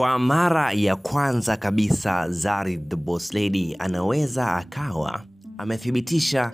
Kwa mara ya kwanza kabisa Zari the Boss Lady anaweza akawa amethibitisha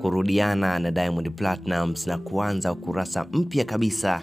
kurudiana na Diamond Platnumz na kuanza ukurasa mpya kabisa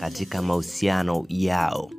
katika mahusiano yao.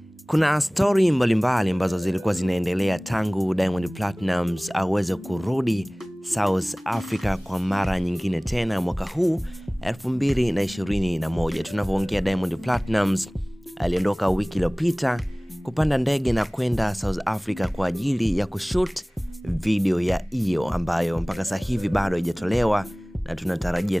Kuna stori mbalimbali ambazo zilikuwa zinaendelea tangu Diamond Platnumz aweze kurudi South Africa kwa mara nyingine tena mwaka huu 2021. Tunavyoongea, Diamond Platnumz aliondoka wiki iliyopita kupanda ndege na kwenda South Africa kwa ajili ya kushoot video ya hiyo ambayo mpaka sasa hivi bado haijatolewa na tunatarajia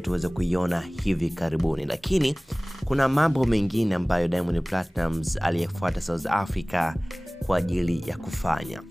tuweze kuiona hivi karibuni, lakini kuna mambo mengine ambayo Diamond Platnumz aliyefuata South Africa kwa ajili ya kufanya.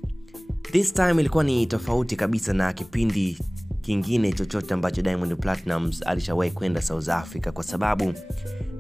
This time ilikuwa ni tofauti kabisa na kipindi kingine chochote ambacho Diamond Platnumz alishawahi kwenda South Africa, kwa sababu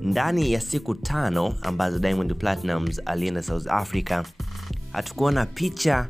ndani ya siku tano ambazo Diamond Platnumz alienda South Africa hatukuona picha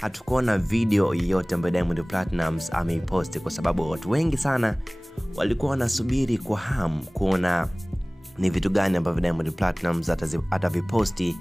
hatukuona video yoyote ambayo Diamond Platnumz ameiposti, kwa sababu watu wengi sana walikuwa wanasubiri kwa hamu kuona ni vitu gani ambavyo Diamond Platnumz ataviposti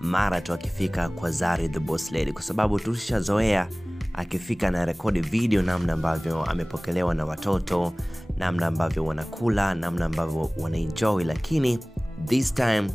mara tu akifika kwa Zari the Boss Lady, kwa sababu tulishazoea akifika na rekodi video namna ambavyo amepokelewa na watoto, namna ambavyo wanakula, namna ambavyo wanaenjoy, lakini this time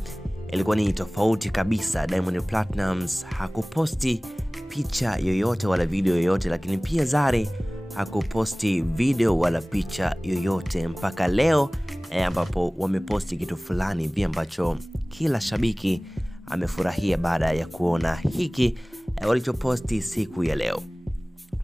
ilikuwa ni tofauti kabisa. Diamond Platnumz hakuposti picha yoyote wala video yoyote, lakini pia Zari hakuposti video wala picha yoyote mpaka leo eh, ambapo wameposti kitu fulani hivi ambacho kila shabiki amefurahia baada ya kuona hiki eh, walichoposti siku ya leo.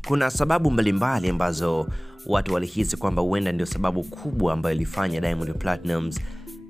Kuna sababu mbalimbali ambazo watu walihisi kwamba huenda ndio sababu kubwa ambayo ilifanya Diamond Platnumz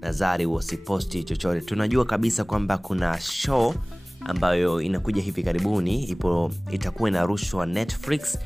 na Zari wasiposti chochote. Tunajua kabisa kwamba kuna show ambayo inakuja hivi karibuni, ipo itakuwa inarushwa Netflix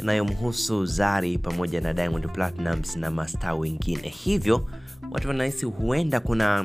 inayomhusu Zari pamoja na Diamond Platnumz na mastaa wengine, hivyo watu wanahisi huenda kuna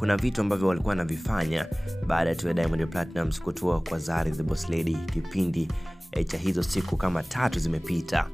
kuna vitu ambavyo walikuwa wanavifanya baada tu ya Diamond Platnumz kutua kwa Zari the Boss Lady kipindi e, cha hizo siku kama tatu zimepita.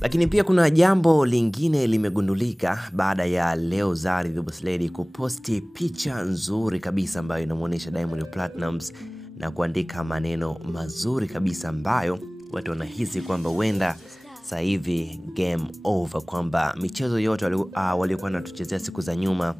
Lakini pia kuna jambo lingine limegundulika baada ya leo Zari the Boss Lady kuposti picha nzuri kabisa ambayo inamwonyesha Diamond Platnumz na kuandika maneno mazuri kabisa ambayo watu wanahisi kwamba huenda sasa hivi game over, kwamba michezo yote waliokuwa uh, waliokuwa wanatuchezea siku za nyuma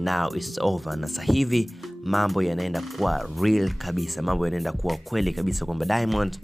now it's over, na sasa hivi mambo yanaenda kuwa real kabisa, mambo yanaenda kuwa kweli kabisa kwamba Diamond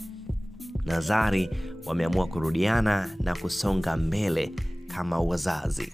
na Zari wameamua kurudiana na kusonga mbele kama wazazi.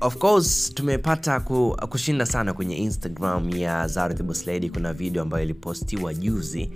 Of course tumepata kushinda sana kwenye Instagram ya Zari the Boss Lady. Kuna video ambayo ilipostiwa juzi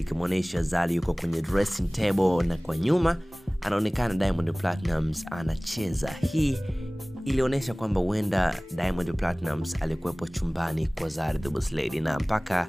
ikimwonyesha Zari yuko kwenye dressing table na kwa nyuma anaonekana Diamond Platnumz anacheza. Hii ilionyesha kwamba huenda Diamond Platnumz alikuwepo chumbani kwa Zari the Boss Lady, na mpaka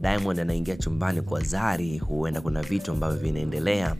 Diamond anaingia chumbani kwa Zari, huenda kuna vitu ambavyo vinaendelea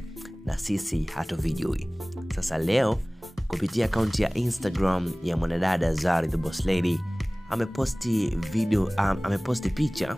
na sisi hatuvijui. Sasa leo kupitia akaunti ya Instagram ya mwanadada Zari the Boss Lady ameposti video um, ameposti picha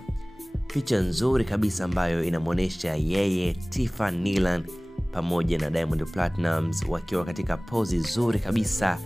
picha nzuri kabisa ambayo inamwonyesha yeye Tifa Nilan pamoja na Diamond Platnumz wakiwa katika pozi nzuri kabisa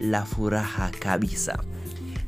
la furaha kabisa.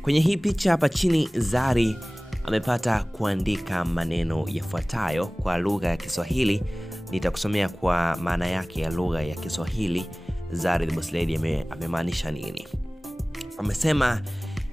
Kwenye hii picha hapa chini, Zari amepata kuandika maneno yafuatayo kwa lugha ya Kiswahili. Nitakusomea kwa maana yake ya lugha ya Kiswahili Zari the Boss Lady amemaanisha nini. Amesema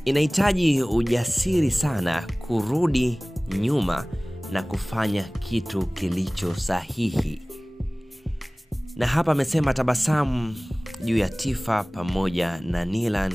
inahitaji ujasiri sana kurudi nyuma na kufanya kitu kilicho sahihi. Na hapa amesema tabasamu juu ya Tifa pamoja na Nilan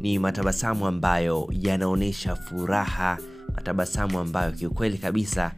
ni matabasamu ambayo yanaonyesha furaha, matabasamu ambayo kiukweli kabisa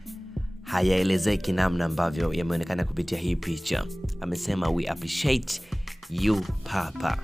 hayaelezeki namna ambavyo yameonekana kupitia hii picha. Amesema we appreciate you papa.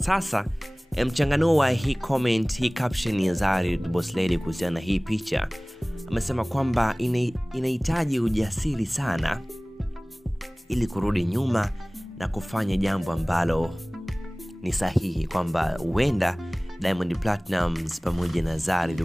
Sasa mchanganuo wa hii comment, hii caption ya Zari the Boss Lady kuhusiana na hii picha, amesema kwamba inahitaji ujasiri sana ili kurudi nyuma na kufanya jambo ambalo ni sahihi, kwamba huenda Diamond Platnumz pamoja na Zari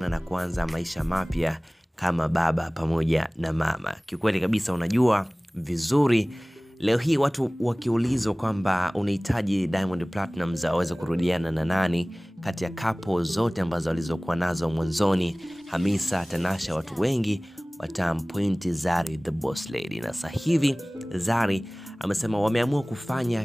na kuanza maisha mapya kama baba pamoja na mama. Kiukweli kabisa, unajua vizuri Leo hii watu wakiulizwa kwamba unahitaji Diamond Platnumz aweze kurudiana na nani kati ya kapo zote ambazo alizokuwa nazo mwanzoni, Hamisa, Tanasha, watu wengi watampointi Zari the Boss Lady, na sasa hivi Zari amesema wameamua kufanya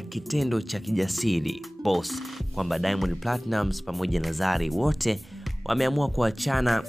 kitendo cha kijasiri boss, kwamba Diamond Platnumz pamoja na Zari wote wameamua kuachana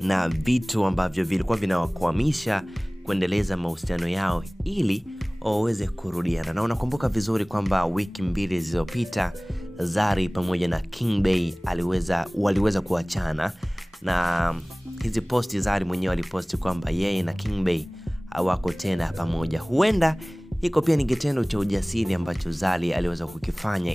na vitu ambavyo vilikuwa vinawakwamisha kuendeleza mahusiano yao ili waweze kurudiana. Na unakumbuka vizuri kwamba wiki mbili zilizopita Zari pamoja na King Bay aliweza, waliweza kuachana na hizi posti. Zari mwenyewe aliposti kwamba yeye na King Bay hawako tena pamoja. Huenda hiko pia ni kitendo cha ujasiri ambacho Zari aliweza kukifanya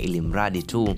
ili mradi tu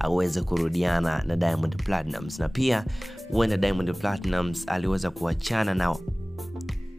aweze kurudiana na Diamond Platnumz, na pia huenda Diamond Platnumz aliweza kuachana na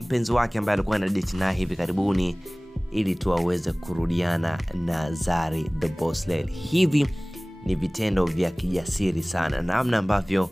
mpenzi wake ambaye alikuwa na date naye hivi karibuni ili tu aweze kurudiana na Zari the Boss Lady. Hivi ni vitendo vya kijasiri sana, namna ambavyo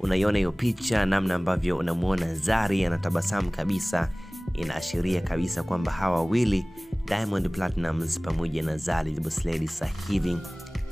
unaiona hiyo picha, namna ambavyo unamwona Zari anatabasamu kabisa, inaashiria kabisa kwamba hawa wawili Diamond Platnumz pamoja na Zari the Boss hivi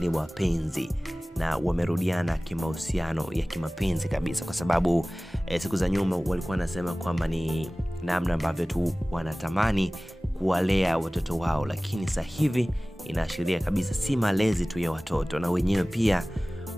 ni wapenzi na wamerudiana kimahusiano ya kimapenzi kabisa, kwa sababu eh, siku za nyuma walikuwa wanasema kwamba ni namna ambavyo tu wanatamani kuwalea watoto wao, lakini sasa hivi inaashiria kabisa si malezi tu ya watoto, na wenyewe pia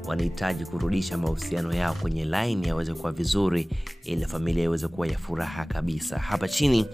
wanahitaji kurudisha mahusiano yao kwenye laini yaweze kuwa vizuri, ili familia iweze kuwa ya furaha kabisa. Hapa chini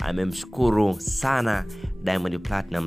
amemshukuru sana Diamond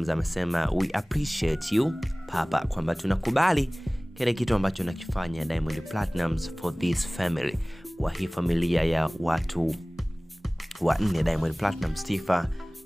amesema we appreciate you papa, kwamba tunakubali kile kitu ambacho nakifanya Diamond for this family, kwa hii familia ya watu wanne, Diamond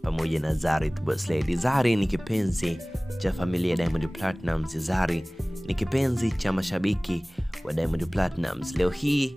pamoja na Zari the Boss Lady. Zari ni kipenzi cha familia ya Diamond Platnumz. Zari ni kipenzi cha mashabiki wa Diamond Platnumz. Leo hii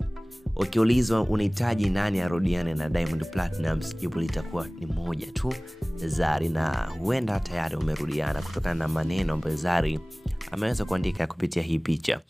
ukiulizwa unahitaji nani arudiane na Diamond Platnumz, jibu litakuwa ni moja tu, Zari, na huenda tayari umerudiana kutokana na maneno ambayo Zari ameweza kuandika kupitia hii picha.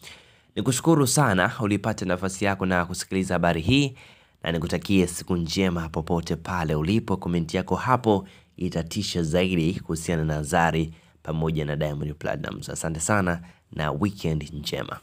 Nikushukuru sana ulipata nafasi yako na kusikiliza habari hii, na nikutakie siku njema popote pale ulipo. Komenti yako hapo itatisha zaidi kuhusiana na Zari pamoja na Diamond Platnumz. Asante sana na weekend njema.